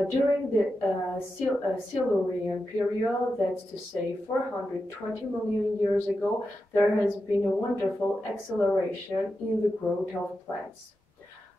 Uh, during the uh, uh, Silurian period, that's to say 420 million years ago, there has been a wonderful acceleration in the growth of plants.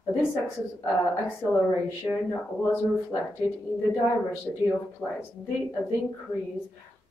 This acceleration was reflected in the diversity of plants. The, the increase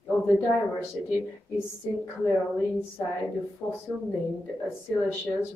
of the diversity is seen clearly inside the fossil named uh, Silicious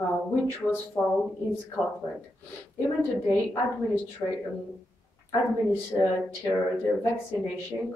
uh, uh, which was found in Scotland. Even today, um, administered vaccination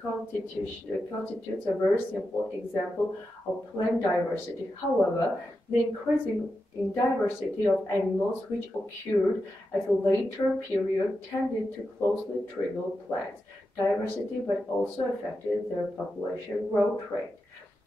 constitutes, constitutes a very simple example of plant diversity. However, the increasing in diversity of animals which occurred at a later period tended to closely trigger plant diversity but also affected their population growth rate.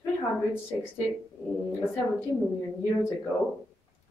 360, mm, 70 million years ago,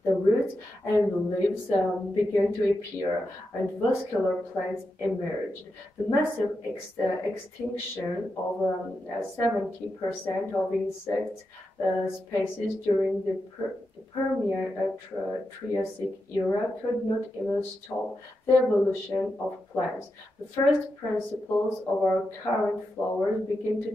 the roots and the leaves um, began to appear and vascular plants emerged. The massive ex uh, extinction of 70% um, of insect uh, species during the per Permian uh, Triassic era could not even stop the evolution of plants. The first principles of our current flowers began to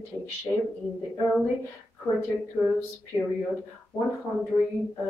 take shape in the early Cretaceous period 130 uh,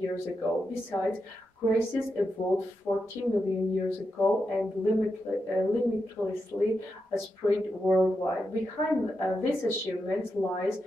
years ago. Besides, grasses evolved 40 million years ago and uh, limitlessly spread worldwide. Behind uh, these achievements lies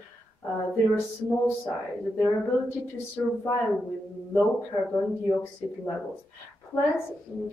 uh, their small size, their ability to survive with low carbon dioxide levels. Plants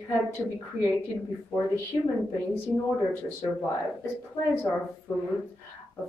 had to be created before the human beings in order to survive. As plants are food,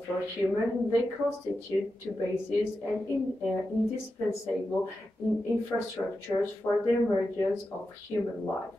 for human, they constitute two bases and in, uh, indispensable in infrastructures for the emergence of human life.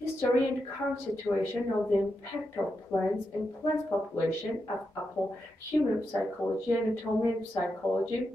History and current situation of the impact of plants and plant population upon human psychology, anatomy and psychology,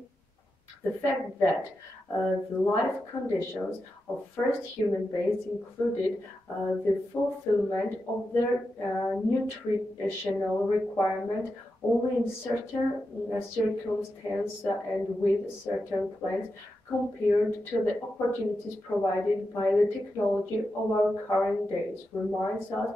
the fact that uh, the life conditions of first human beings included uh, the fulfillment of their uh, nutritional requirement only in certain uh, circumstances and with certain plants compared to the opportunities provided by the technology of our current days reminds us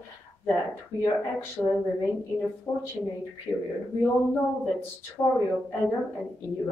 that we are actually living in a fortunate period. We all know that story of Adam and Eve,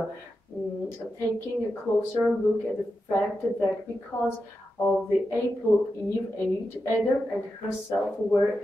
um, taking a closer look at the fact that because of the apple Eve ate, Adam and herself were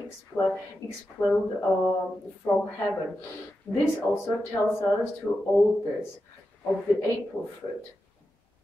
expelled, um, from heaven. This also tells us to all this of the apple fruit.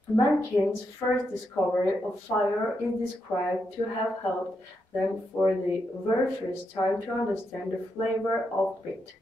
Mankind's first discovery of fire is described to have helped them for the very first time to understand the flavor of meat.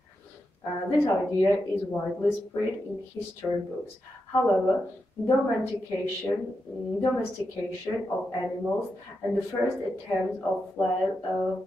Uh, this idea is widely spread in history books. However, domestication, domestication of animals and the first attempts of plant, uh,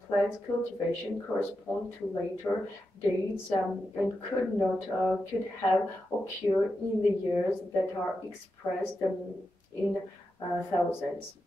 cultivation correspond to later dates um, and could not uh, could have occurred in the years that are expressed um, in uh, thousands.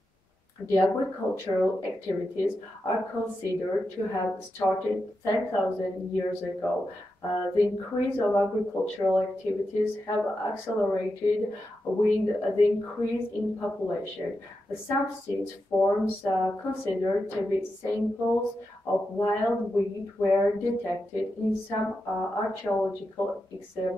The agricultural activities are considered to have started 10,000 years ago uh, the increase of agricultural activities have accelerated with the increase in population. Some seed forms uh, considered to be samples of wild wheat were detected in some uh, archaeological ex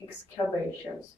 excavations.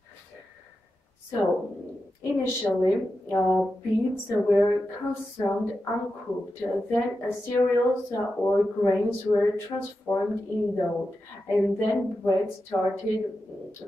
So initially, uh, beets were consumed uncooked. Then uh, cereals or grains were transformed in dough, and then bread started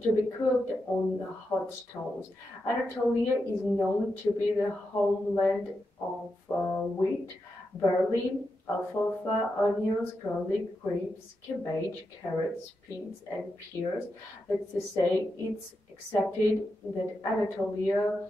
to be cooked on the hot stones. Anatolia is known to be the homeland of uh, wheat, barley, alfalfa, onions, garlic, grapes, cabbage, carrots, peas, and pears. Let's just say it's accepted that Anatolia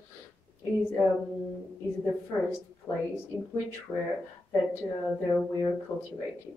is um, is the first place in which were that uh, were cultivated.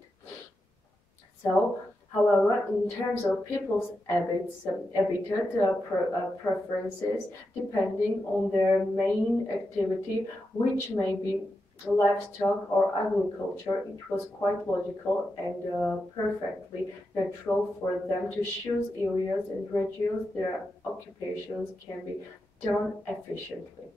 So, however, in terms of people's habits, um, habitat uh, uh, preferences, depending on their main activity, which may be livestock or agriculture, it was quite logical and uh, perfectly natural for them to choose areas and regions their occupations can be done efficiently.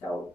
So,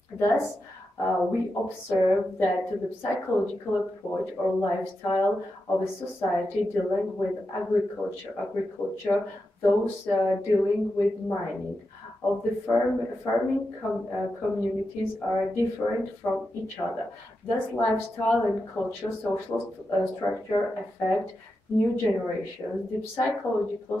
thus, uh, we observe that the psychological approach or lifestyle of a society dealing with agriculture, agriculture, those uh, dealing with mining, of the farm, farming com, uh, communities are different from each other. Thus, lifestyle and culture, social st uh, structure affect new generations, the psychological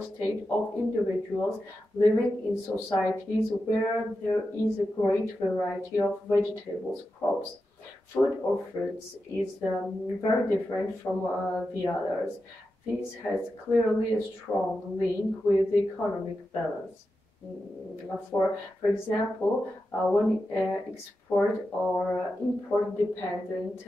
state of individuals living in societies where there is a great variety of vegetables, crops, food or fruits is um, very different from uh, the others. This has clearly a strong link with the economic balance. Mm, for, for example, uh, when uh, export or import dependent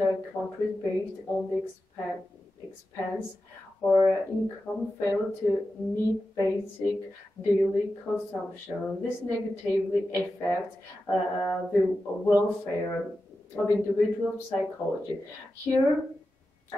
uh, countries based on the exp expense or income fail to meet basic daily consumption. This negatively affects uh, the welfare of individual psychology. Here,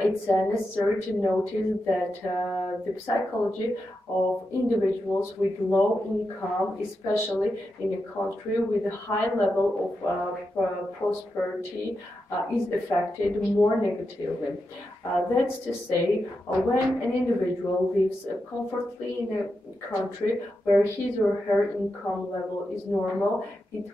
it's uh, necessary to notice that uh, the psychology of individuals with low income, especially in a country with a high level of uh, prosperity, uh, is affected more negatively. Uh, that's to say, uh, when an individual lives comfortably in a country where his or her income level is normal, it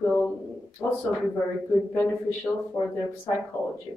will also be very good, beneficial for their psychology.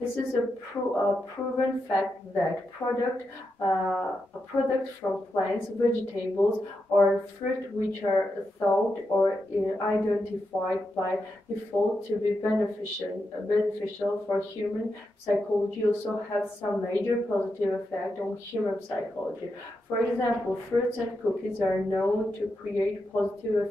This is a, pro a proven fact that product, uh, a product from plants, vegetables, or fruit which are thought or uh, identified by default to be beneficial, beneficial for human psychology also have some major positive effect on human psychology. For example, fruits and cookies are known to create positive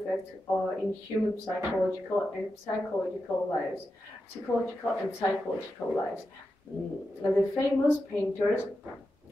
effects uh, in human psychological and psychological lives psychological and psychological lives. Mm, the famous painters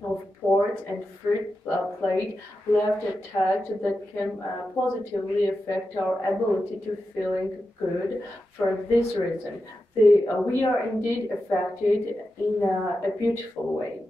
of port and fruit uh, plate left a touch that can uh, positively affect our ability to feeling good for this reason. The, uh, we are indeed affected in a beautiful way.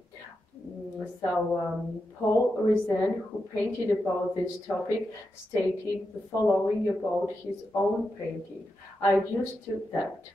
So um, Paul Cézanne, who painted about this topic, stated the following about his own painting. I used to that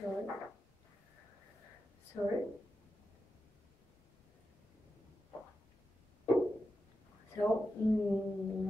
sorry, sorry. So, mm,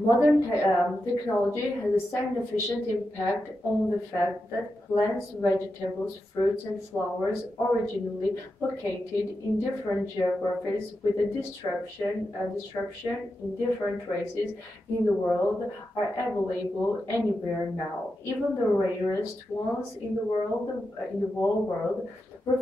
Modern te um, technology has a significant impact on the fact that plants, vegetables, fruits, and flowers originally located in different geographies with a disruption, a disruption in different races in the world are available anywhere now. Even the rarest ones in the world, uh, in the whole world, uh,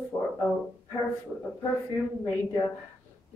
perf perfume made uh,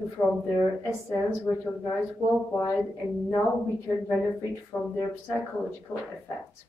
from their essence recognized worldwide and now we can benefit from their psychological effects.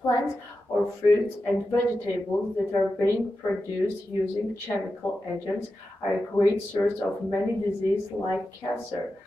Plants or fruits and vegetables that are being produced using chemical agents are a great source of many diseases like cancer.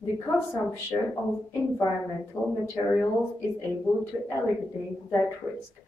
The consumption of environmental materials is able to eliminate that risk.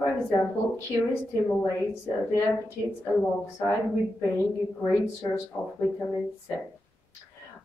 For example, kiwi stimulates uh, the appetite alongside with being a great source of vitamin C.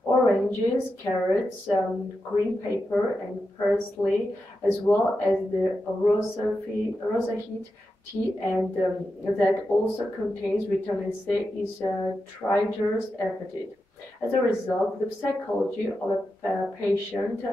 Oranges, carrots, um, green pepper, and parsley, as well as the rosahip tea, and um, that also contains vitamin C, is uh, triggers appetite. As a result, the psychology of a uh, patient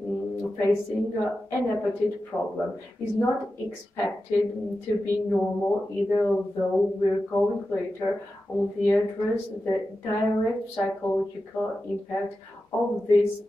Mm, facing uh, an appetite problem. Is not expected to be normal either although we're going later on the address the direct psychological impact of this.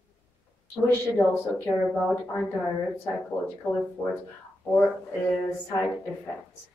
We should also care about indirect psychological efforts or uh, side effects.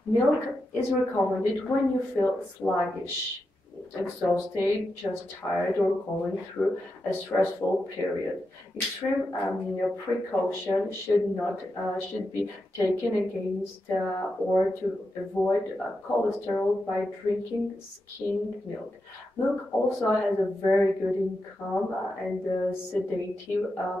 Milk is recommended when you feel sluggish exhausted, just tired, or going through a stressful period. Extreme um, you know, precaution should not uh, should be taken against uh, or to avoid uh, cholesterol by drinking skimmed milk. Milk also has a very good income uh, and uh, sedative uh,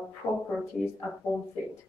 properties upon it.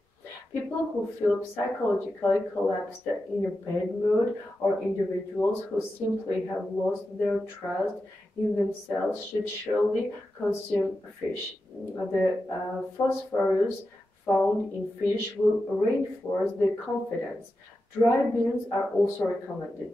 People who feel psychologically collapsed in a bad mood or individuals who simply have lost their trust in themselves should surely consume fish. The uh, phosphorus found in fish will reinforce their confidence. Dry beans are also recommended.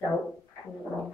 So, um,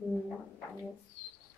mm, yes.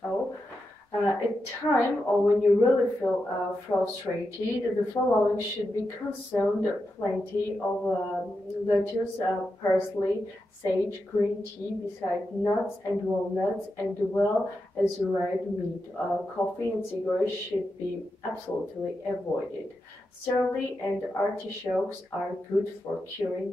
Uh, at time or when you really feel uh, frustrated, the following should be consumed: plenty of um, lettuce, uh, parsley, sage, green tea, besides nuts and walnuts, and well as red meat. Uh, coffee and cigarettes should be absolutely avoided. Celery and artichokes are good for curing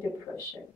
depression.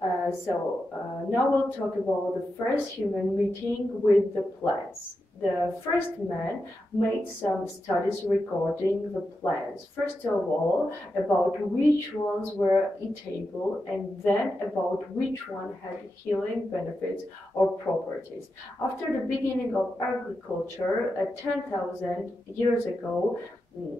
Uh, so uh, now we'll talk about the first human meeting with the plants. The first man made some studies regarding the plants. First of all, about which ones were eatable and then about which one had healing benefits or properties. After the beginning of agriculture uh, 10,000 years ago,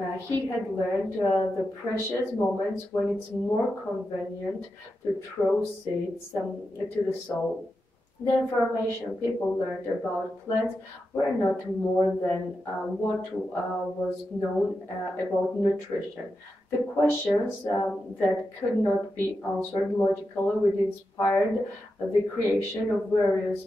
uh, he had learned uh, the precious moments when it's more convenient to throw seeds um, to the soil. The information people learned about plants were not more than uh, what uh, was known uh, about nutrition. The questions um, that could not be answered logically would inspired the creation of various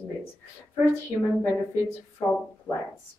myths. First, human benefits from plants.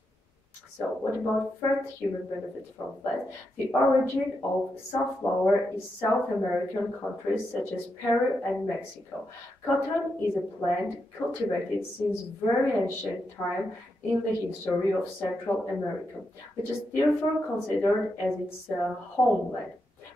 So what about first human benefits from plants? The origin of sunflower is South American countries such as Peru and Mexico. Cotton is a plant cultivated since very ancient time in the history of Central America, which is therefore considered as its uh, homeland.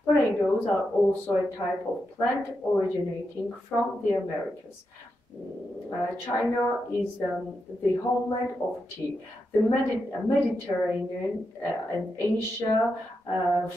Potatoes are also a type of plant originating from the Americas. Uh, China is um, the homeland of tea. The Medi Mediterranean uh, and Asia uh,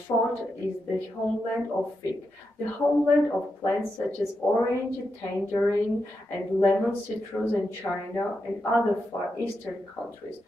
is the homeland of fig. The homeland of plants such as orange, tangerine, and lemon citrus in China and other Far Eastern countries.